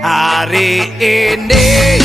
Hari ini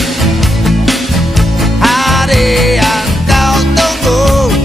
Hari yang kau tunggu.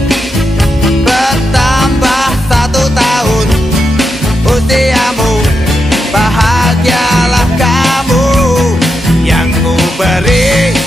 Bertambah satu tahun Usiamu Bahagialah kamu. Yang ku beri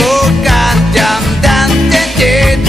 Bukan jam dan cincin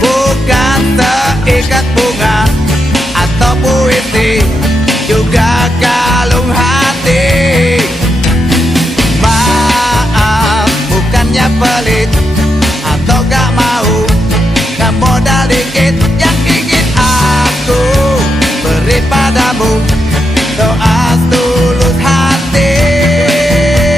Bukan seikat bunga Atau puisi Juga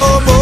oh boy.